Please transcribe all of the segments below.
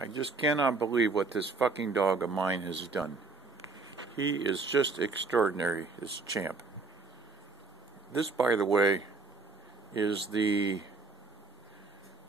I just cannot believe what this fucking dog of mine has done. He is just extraordinary, this champ. This, by the way, is the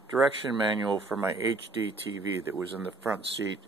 direction manual for my HD TV that was in the front seat.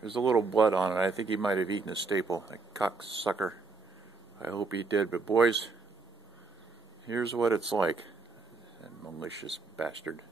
There's a little blood on it. I think he might have eaten a staple, a cocksucker. I hope he did. But boys, here's what it's like. That malicious bastard.